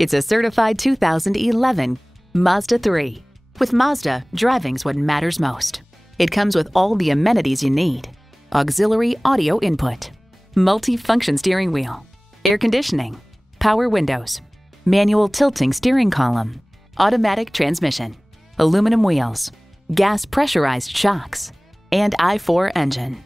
It's a certified 2011 Mazda 3. With Mazda, driving's what matters most. It comes with all the amenities you need. Auxiliary audio input, multi-function steering wheel, air conditioning, power windows, manual tilting steering column, automatic transmission, aluminum wheels, gas pressurized shocks, and i4 engine.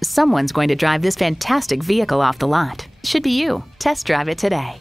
Someone's going to drive this fantastic vehicle off the lot. Should be you. Test drive it today.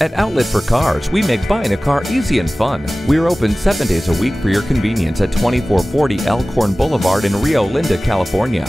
At Outlet for Cars, we make buying a car easy and fun. We're open seven days a week for your convenience at 2440 Elkhorn Boulevard in Rio Linda, California.